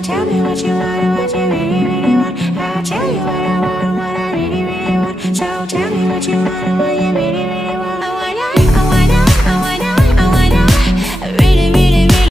tell me what you want and what you really, really want. I'll tell you what I want and what I really, really want. So tell me what you want and what you really.